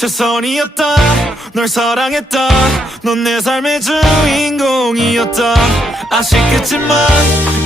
최선이었다. 널 사랑했다. 넌 내 삶의 주인공이었다. 아쉽겠지만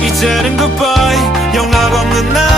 이제는 goodbye. 영락 없는 나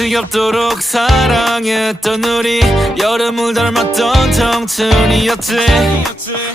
지겹도록 사랑했던 우리 여름을 닮았던 청춘이었지.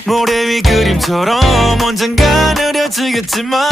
모래 위 그림처럼 언젠가 느려지겠지만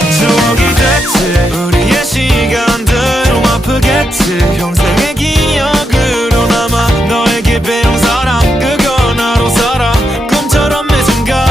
추억이 됐지. 우리의 시간들로 아프겠지. 평생의 기억으로 남아 너에게 배운 사람 그건 나로 살아 꿈처럼 매 순간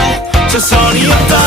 최선이었다.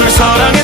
널 사랑해.